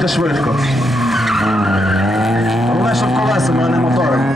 їхати швидко. Головне, щоб колесами, а не мотором.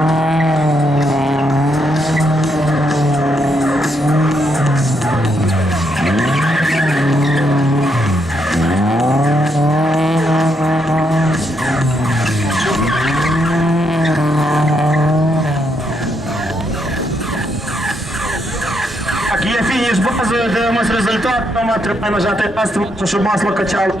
Треба щоб масло качало.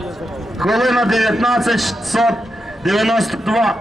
Хвилина 19 692.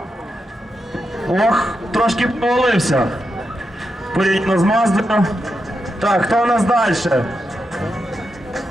Ох, трошки повалився. Порівняно з Маздою. Так, хто у нас далі?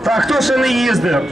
Так, хто ще не їздив?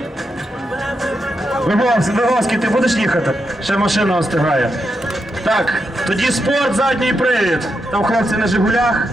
Виговський, ти будеш їхати? Ще машина остигає. Так, тоді спорт, задній привід. Там хлопці на Жигулях.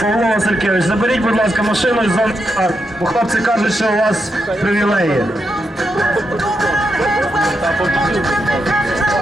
Павло Василькевич, заберіть, будь ласка, машину із зони А, бо хлопці кажуть, що у вас привілеї.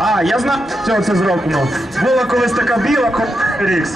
А, я знаю, чого це зроблено. Була колись така біла Рікс,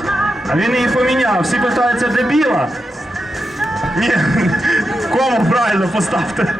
а він її поміняв. Всі питаються, де біла? Ні, кому правильно поставте.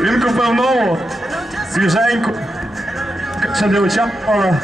Він купив нову, свіженьку, ще не очапала.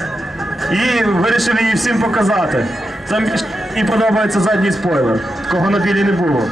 І вирішив її всім показати. Це більше подобається задній спойлер. Такого на білі не було.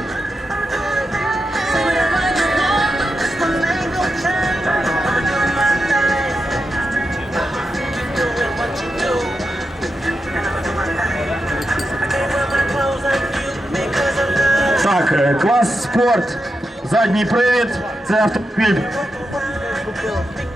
Так, е, клас спорт, задній привід, це автомобіль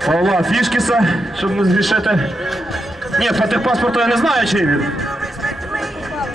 Павла Фішкіса, щоб не згрішити. Ні, по техпаспорту я не знаю, чий він.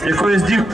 Якоїсь дів.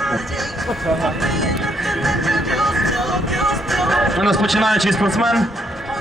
У нас починаючий спортсмен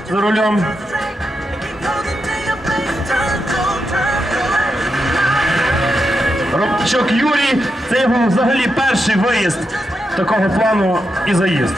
за рулем. Робчок Юрій, це його взагалі перший виїзд такого плану і заїзд.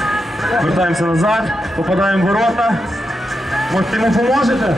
Вертаємося назад, попадаємо в ворота. Може, йому поможете?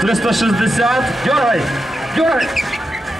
360. Дергай! Дергай!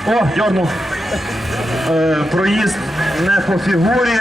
О, дернув. Е, проїзд не по фігурі.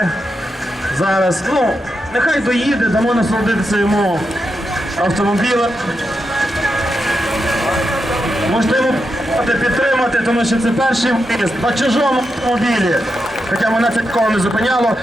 Зараз, ну, нехай доїде, дамо насолодитися йому автомобілем. Йому підтримати, тому що це перший виїзд на чужому автомобілі. Хоча мене це ніколи не зупиняло.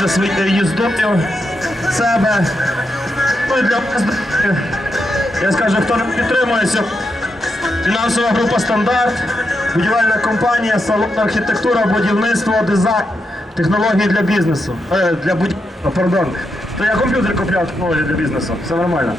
Насолоджується своєю їздою себе, ну і для вас, я скажу, хто не підтримує сьогодні, фінансова група стандарт, будівельна компанія, салон архітектура, будівництво, дизайн, технології для бізнесу. Е, для будівництва, пардон. То я комп'ютер купляв технології для бізнесу. Все нормально.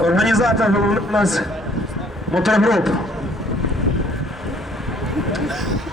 Організатор у нас мотогруп.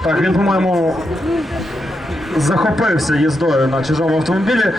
Так, він, по-моєму, захопився їздою на чужому автомобілі.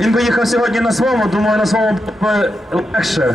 Він би їхав сьогодні на своєму, думаю, на своєму було б легше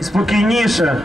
і спокійніше.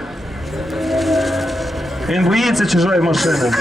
Він боїться чужої машини.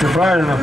Це правильно.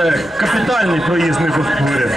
Це капітальний проїзний по фігурі.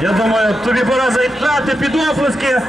Я думаю, тобі пора заїжджати під оплески.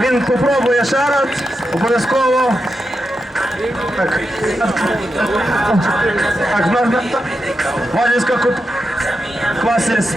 Він попробує ще обов'язково. Так. Так, в нас Валінська куп... класі.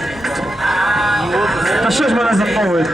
Та що ж мене замовують?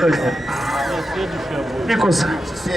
фікус,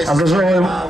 а зажовуємо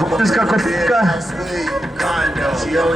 Волинська копійка,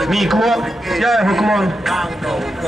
мій клон, я його клон.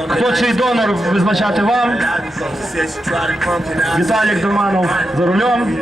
Хто чий донор визначати вам? Віталік Доманов за рулем.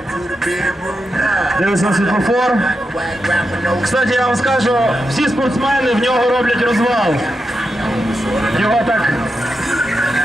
Дивиться на світлофор. Кстати, я вам скажу, всі спортсмени в нього роблять розвал. Його так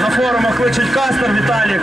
на форумах кличуть Кастер Віталік.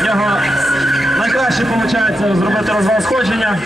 В нього найкраще виходить зробити розвал сходження.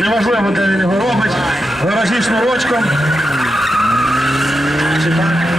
Неважливо, де він його робить. В гаражі шнурочком. Чи так?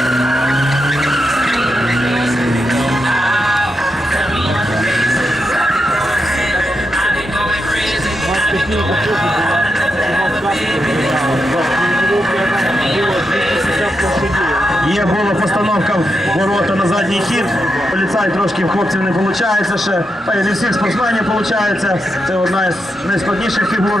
Є була постановка ворота на задній хід. Поліцай трошки в хлопців не виходить ще. Та й не всіх спортсменів виходить. Це одна із найскладніших фігур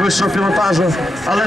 вищого пілотажу. Але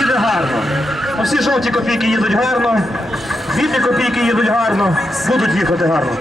їде гарно. Всі жовті копійки їдуть гарно, білі копійки їдуть гарно, будуть їхати гарно.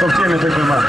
То в темі так нема.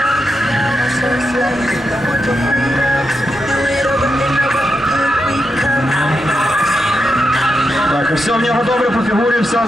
Все в нього добре по фігурі, все.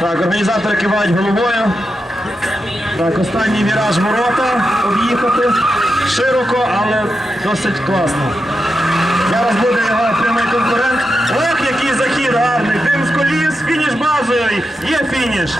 Так, організатори кивають головою. Так, останній віраж ворота об'їхати. Широко, але досить класно. Зараз буде його прямий конкурент. Ох, який захід гарний! Дим з коліс, фініш базою. Є фініш.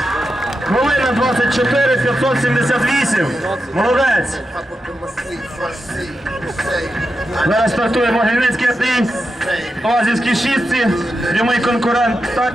Хвилина 24, 578. Молодець. Зараз стартує Могилівський Андрій. Оазівській шістці. Прямий конкурент. Так.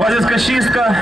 Оазівська шістка.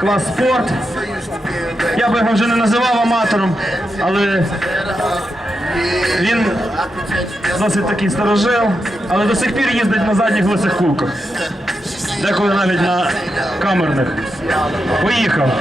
Клас спорт. Я би його вже не називав аматором, але він досить такий старожил, але до сих пір їздить на задніх лисих кулках. Деколи навіть на камерних. Поїхав.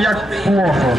Як, плохо.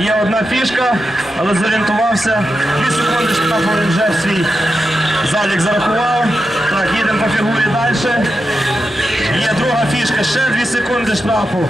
Є одна фішка, але зорієнтувався. Дві секунди штрафу вже свій залік зарахував. Так, їдемо по фігурі далі. Є друга фішка, ще дві секунди штрафу.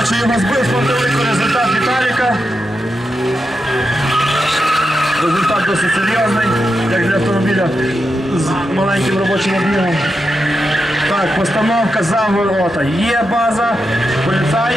Бачу, його збив пантелику результат Віталіка. Результат досить серйозний, як для автомобіля з маленьким робочим об'ємом. Так, постановка за ворота. Є база, поліцай.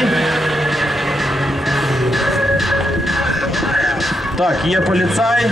Так, є поліцай.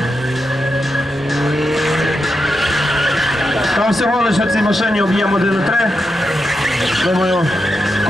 Там всього лише в цій машині об'єм 1,3. Думаю,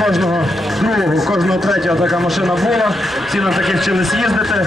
кожного другого, кожного третього така машина була. Всі на таких вчились їздити.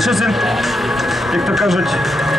Щось він, як то кажуть,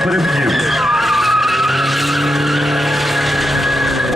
перебдів.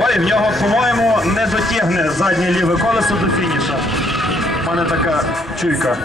Ой, в нього, по-моєму, не дотягне заднє ліве колесо до фініша. У мене така чуйка.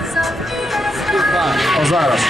О, зараз.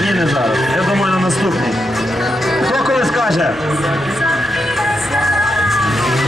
Ні, не зараз. Я думаю, на наступній. Хто коли скаже?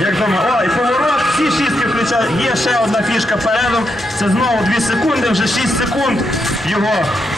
Як думаю, о, і поворот, всі шістки включають. Є ще одна фішка передом. Це знову 2 секунди, вже 6 секунд його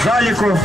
заліку.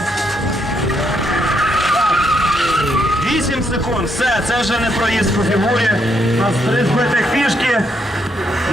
8 секунд, все, це вже не проїзд по фігурі. У нас три збитих фішки.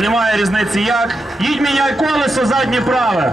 Немає різниці як. Їдь міняй колесо заднє праве.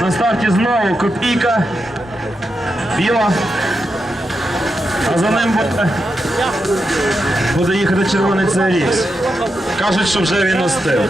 На старті знову копійка. Біла. А за ним буде, їхати червоний CRX. Кажуть, що вже він остив.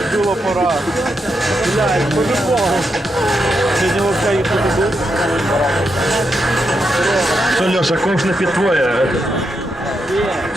Що, Льоша, ковш не під твоє. е,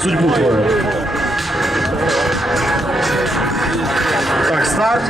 Судьбу твою. Так, старт.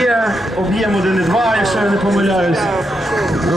Є об'єм 1,2, якщо я не помиляюсь.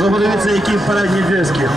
Ну, подивіться, які передні диски.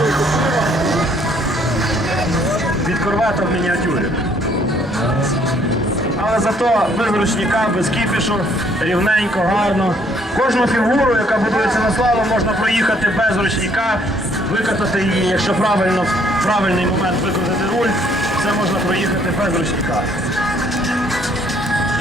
Від корвета в мініатюрі. Але зато без ручника, без кіпішу, рівненько, гарно. Кожну фігуру, яка будується на слалом, можна проїхати без ручника, викатати її, якщо правильно, в правильний момент викрутити руль, це можна проїхати без ручника.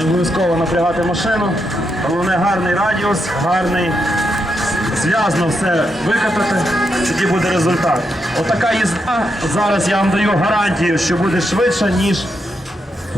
Обов'язково напрягати машину. Головне гарний радіус, гарний зв'язно все викатати, тоді буде результат. Отака їзда. Зараз я вам даю гарантію, що буде швидше, ніж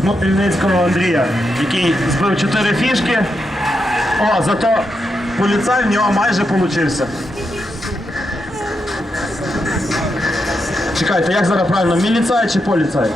Хмельницького Андрія, який збив 4 фішки. О, зато поліцай в нього майже получився. Чекайте, як зараз правильно, міліцай чи поліцай?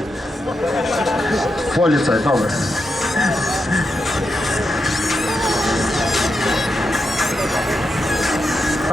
Поліцай, добре.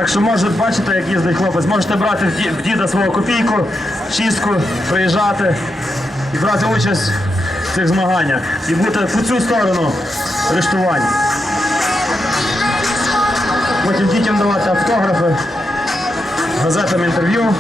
Так що може бачите, як їздить хлопець, можете брати в ді- в діда свого копійку, шістку, приїжджати і брати участь в цих змаганнях. І бути по цю сторону арештувань. Потім дітям давати автографи, газетам інтерв'ю.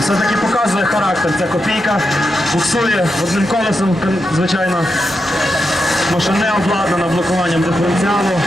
Все-таки показує характер. Ця копійка буксує одним колесом, звичайно. Машина не обладнана блокуванням диференціалу.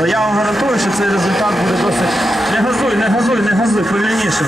Але я вам гарантую, що цей результат буде досить. Не газуй, не газуй, не газуй, повільніше.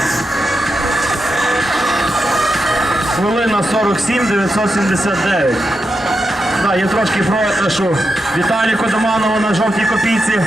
Хвилина 47 979. Так, я трошки прошу Віталіку Доманову на жовтій копійці.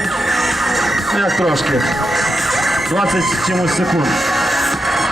Ну як трошки. 20 чимось секунд.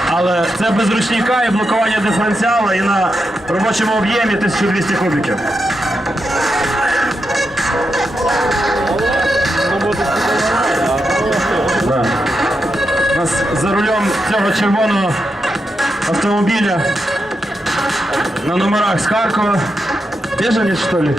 Але це без ручника і блокування диференціала і на робочому об'ємі 1200 кубиків. За рулем цього червоного автомобіля на номерах з Харкова. Біженець, що ли?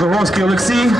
Луговський Олексій.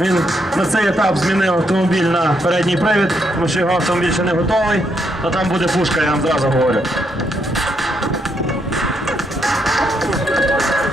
Він на цей етап змінив автомобіль на передній привід, тому що його автомобіль ще не готовий, то там буде пушка, я вам зразу говорю.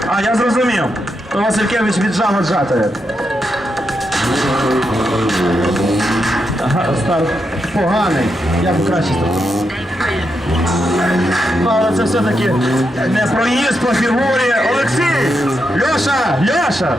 А, я зрозумів. То Василькевич віджав від жатові. Старт поганий. Я б краще став. Ну, але це все-таки не проїзд по фігурі. Олексій! Льоша! Льоша!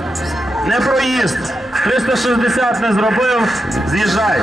Не проїзд! 360 не зробив, з'їжджай.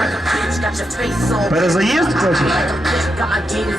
Перезаїзд хочеш?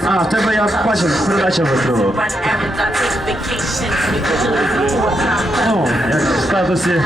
А, в тебе я бачив, передача вистрілила. Ну, як в статусі.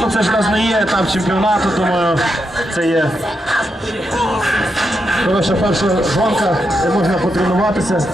Ну, це ж нас не є етап чемпіонату, думаю, це є хороша перша гонка, де можна потренуватися.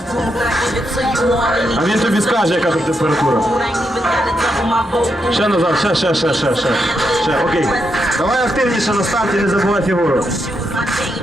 А він тобі скаже, яка тут температура. Ще назад, ще, ще, ще, ще, ще. Ще, окей. Давай активніше на старті, не забувай фігуру.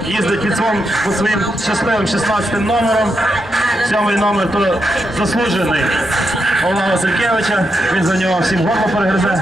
Їздить під своїм, під своїм щасливим 16 номером. Сьомий номер то заслужений Олега Василькевича. Він за нього всім горло перегризе.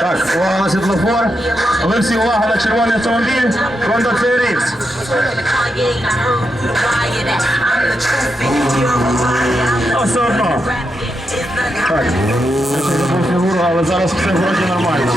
Так, увага на світлофор. А ви всі увага на червоний автомобіль. Honda CRX. Все одно. Так, фігуру, але зараз все вроді нормально.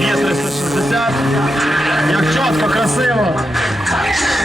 Є 360. Як чітко, красиво.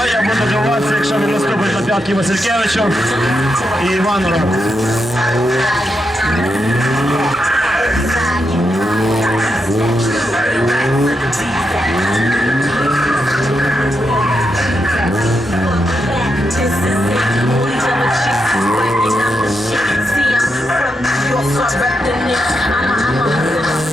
А я буду дивуватися, якщо він наступить на п'ятки Василькевичу і Івану Раку.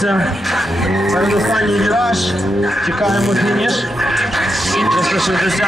Дивимося. Передостанній віраж. Чекаємо фініш. 360.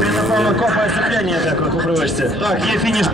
Він, напевно, копає сцеплення деколи по привичці. Так, є фініш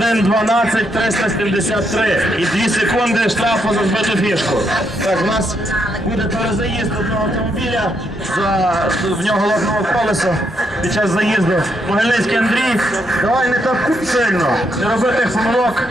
1.12, 373. І 2 секунди штрафу за збиту фішку. Так, у нас буде перезаїзд одного автомобіля. За, в нього лопнуло колесо під час заїзду. Могильницький Андрій, давай не так сильно. Не роби тих помилок,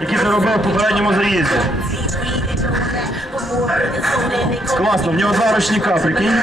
які ти робив в попередньому заїзді. Класно, в нього два ручника, прикинь.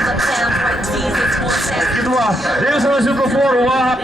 І два. Дивимося на світлофор, увага.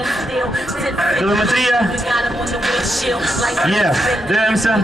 Телеметрія. Є, дивимося.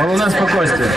Головне спокійствие.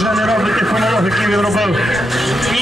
Вже не робить тих помилок, які він робив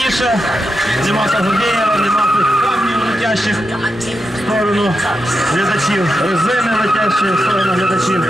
раніше. Нема Гудєєва, знімати камнів летящих в сторону глядачів, резини летящі в сторону глядачів.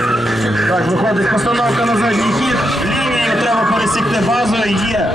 Так, виходить постановка на задній хід, лінію треба пересікти базою, є.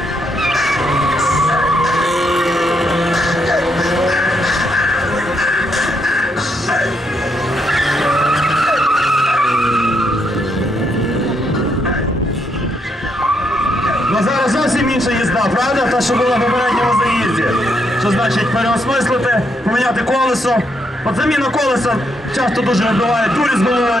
Значить переосмислити, поміняти колесо. От заміна колеса часто дуже вибиває дурі з голови.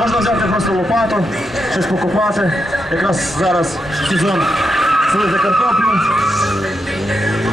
Можна взяти просто лопату, щось покупати. Якраз зараз сезон садити картоплю.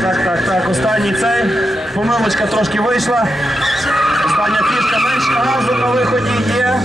Так, так, так, останній цей. Помилочка трошки вийшла. Остання фішка менше газу на виході є.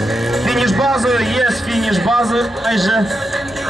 Фініш базою є фініш базою майже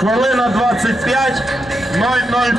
хвилина 25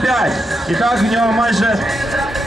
005. І так в нього майже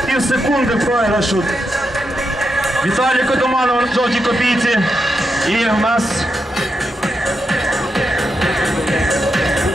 пів секунди програшу. Віталій Кодоманов на жовтій копійці. І в нас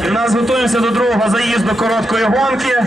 і в нас готуємося до другого заїзду короткої гонки.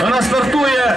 Вона стартує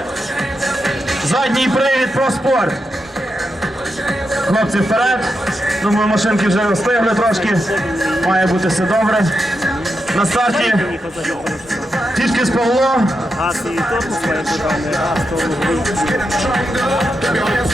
задній привід про спорт. Хлопці вперед. Думаю, машинки вже встигли трошки. Має бути все добре. На старті фішки з Павло.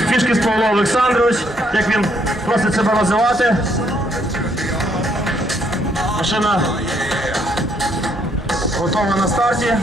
Фішки з Павло Олександрович, як він просить себе називати. Машина готова на старті.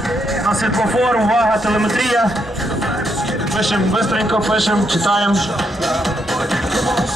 На світлофор, увага, телеметрія. Пишемо бистренько, пишемо, читаємо.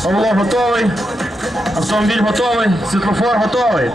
Павло готовий. Автомобіль готовий, світлофор готовий.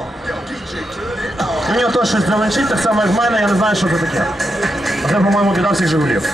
У нього теж щось заленчить, так само як в мене, я не знаю, що це таке. Це, по-моєму, біда всіх Жигулів.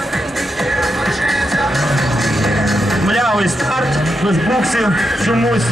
Млявий старт, без буксів чомусь.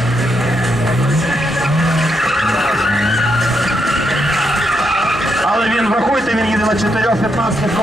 Але він, врахуйте, він їде на 4-15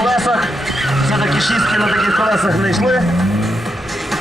колесах. Все-таки шістки на таких колесах не йшли.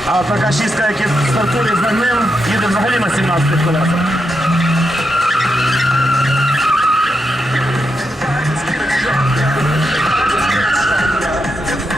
А така шістка, яка стартує з ним, їде взагалі на 17 колесах.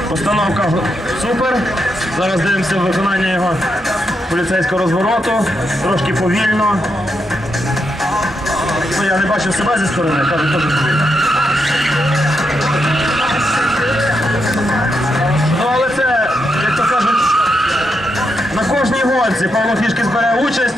Постановка супер. Зараз дивимося виконання його поліцейського розвороту. Трошки повільно. Ну, я не бачив себе зі сторони, кажу, теж повільно. Кожній Павло Фішки збере участь.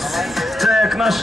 Це як наш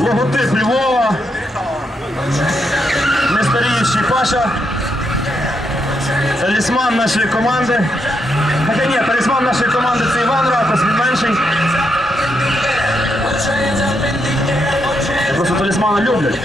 логотип Львова. Нестаріючий Паша. Талісман нашої команди. Хоча ні, талісман нашої команди це Іван Рапас, він менший. Просто талісмана люблять.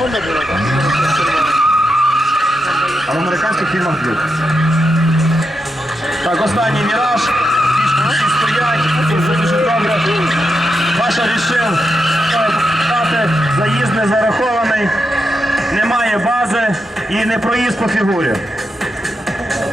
А в американських фільмах б'ють. Так, останній міраж. Дуже добре. Паша рішив показати, заїзд не зарахований, немає бази і не проїзд по фігурі.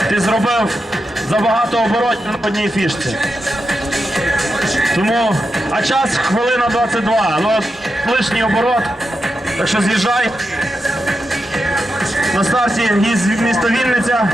Ти зробив забагато оборотів на одній фішці. Тому, а час хвилина 22. Ну, лишній оборот. Так що з'їжджай. На старті гість місто Вінниця.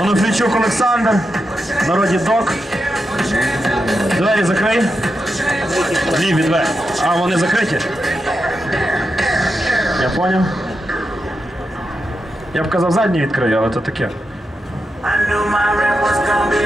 Онуфрійчук Олександр. Народі док. Двері закрий. Ліві двері. А, вони закриті. Я поняв. Я б казав задні відкрию, але то таке.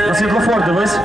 На світлофор дивись.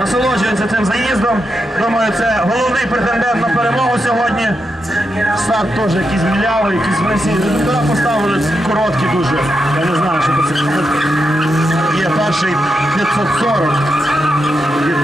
насолоджується цим заїздом. Думаю, це головний претендент на перемогу сьогодні. Старт теж якийсь мілявий, якийсь висі. Редуктора поставили короткі дуже. Я не знаю, що це. Перший 540. Від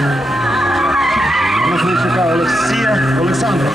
Михайличука Олексія. Олександра.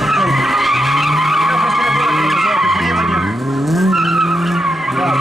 Я просто не буду його називати по імені. Так,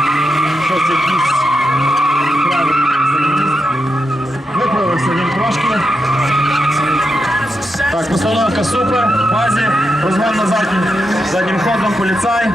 щось якийсь правильний заїзд. Виправився він трошки. Так, постановка супер, базі, розгон на заднім, заднім ходом, поліцай.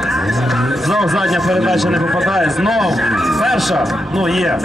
Знов задня передача не попадає. Знов перша, ну є.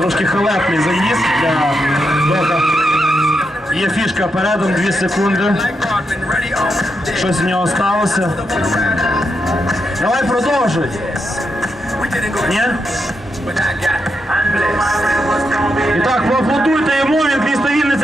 Трошки халепний заїзд для Дока. Є фішка передом 2 секунди. Щось в нього сталося. Давай продовжуй. Ні? І так, поаплодуйте йому,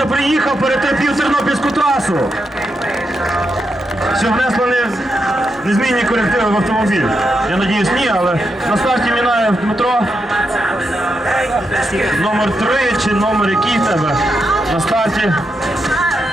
Вінниця приїхав, перетерпів Тернопільську трасу. Що внесли не, незмінні корективи в автомобіль. Я надіюсь, ні, але на старті Мінаєв Дмитро. Номер 3 чи номер який в тебе? На старті.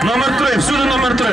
Номер 3, всюди номер 3.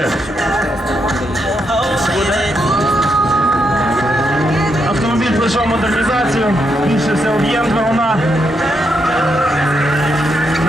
Автомобіль пройшов модернізацію, збільшився об'єм двигуна.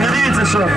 Не дивіться, що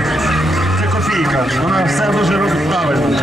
Вона все дуже робить правильно.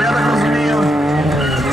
Я так розумію,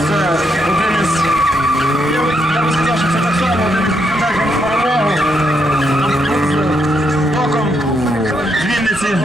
це один із. Я, би перемогу. Током з.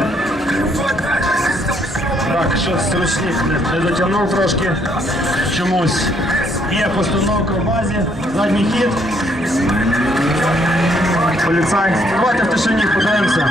Так, щось ручник не, не дотягнув трошки чомусь. Є постановка в базі, задній хід. Поліцай. Давайте в тишині подивимося.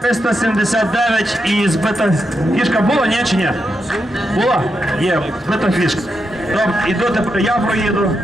379 і збита фішка була, ні чи ні? Була? Є, збита фішка. Добре, іду я проїду.